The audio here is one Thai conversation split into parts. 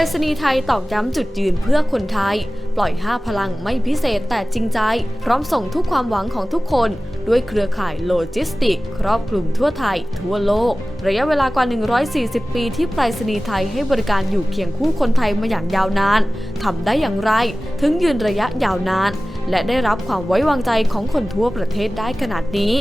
รษณีย์ไทยตอกย้ำจุดยืนเพื่อคนไทย ปล่อย 5 พลังไม่พิเศษแต่จริงใจ พร้อมส่งทุกความหวังของทุกคน ด้วยเครือข่ายโลจิสติก ครอบคลุมทั่วไทย ทั่วโลก ระยะเวลากว่า 140 ปีที่ไปรษณีย์ไทยให้บริการอยู่เคียงคู่คนไทยมาอย่างยาวนานทำได้อย่างไร ถึงยืนระยะยาวนาน และได้รับความไว้วางใจของคนทั่วประเทศได้ขนาดนี้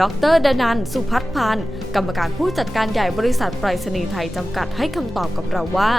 ดรดนันสุพัฒน์พันธ์ กรรมการผู้จัดการใหญ่บริษัทไปรษณีย์ไทยจำกัดให้คำตอบกับเราว่า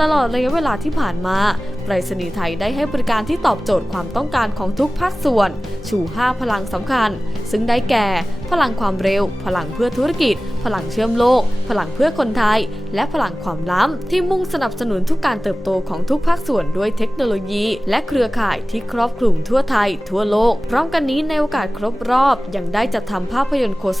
ตลอดระยะเวลาที่ผ่านมา ไปรษณีย์ไทยได้ให้บริการที่ตอบโจทย์ความต้องการของทุกภาคส่วน ชู 5 พลังสำคัญ ซึ่งได้แก่ พลังความเร็ว พลังเพื่อธุรกิจ พลังเชื่อมโลก พลังเพื่อคนไทย และพลังความล้ำ ที่มุ่งสนับสนุนทุกการเติบโตของทุกภาคส่วนด้วยเทคโนโลยี และเครือข่ายที่ครอบคลุมทั่วไทย ทั่วโลก พร้อมกันนี้ในโอกาสครบรอบ ยังได้จัดทำภาพยนตร์โฆษ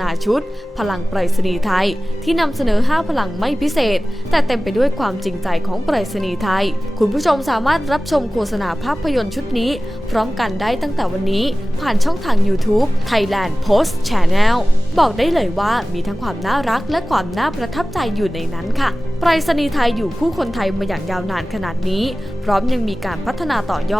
ณาชุด พลังไปรษณีย์ไทย ที่นำเสนอ 5 พลังไม่พิเศษ แต่เต็มไปด้วยความจริงใจของไปรษณีย์ไทย คุณผู้ชมสามารถรับชมโฆษณาภาพยนตร์ชุดนี้ พร้อมกันได้ตั้งแต่วันนี้ ผ่านช่องทาง YouTube Thailand Post Channel บอกได้เลยว่ามีทั้งความน่ารักและความน่าประทับใจอยู่ในนั้นค่ะไปรษณีย์ไทยอยู่คู่คนไทยมาอย่างยาวนานขนาดนี้ พร้อมยังมีการพัฒนาต่อย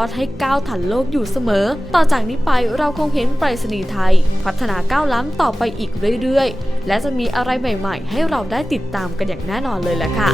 อดให้ก้าวทันโลกอยู่เสมอ ต่อจากนี้ไปเราคงเห็นไปรษณีย์ไทย พัฒนาก้าวล้ำต่อไปอีกเรื่อยๆ และจะมีอะไรใหม่ ๆ ให้เราได้ติดตามกันอย่างแน่นอนเลยแหละค่ะ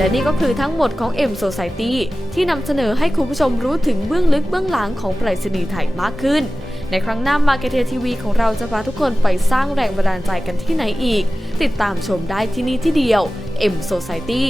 และนี่ก็คือทั้งหมดของ M Society ที่นำเสนอให้คุณผู้ชมรู้ถึงเบื้องลึกเบื้องหลังของไปรษณีย์ไทยมากขึ้น ในครั้งหน้ามาเกเททีวีของเราจะพาทุกคนไปสร้างแรงบันดาลใจกันที่ไหนอีก ติดตามชมได้ที่นี่ที่เดียว M Society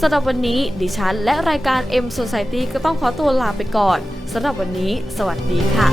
สำหรับวันนี้ดิฉันและรายการ M Society ก็ต้องขอตัวลาไปก่อนสำหรับวันนี้ สวัสดีค่ะ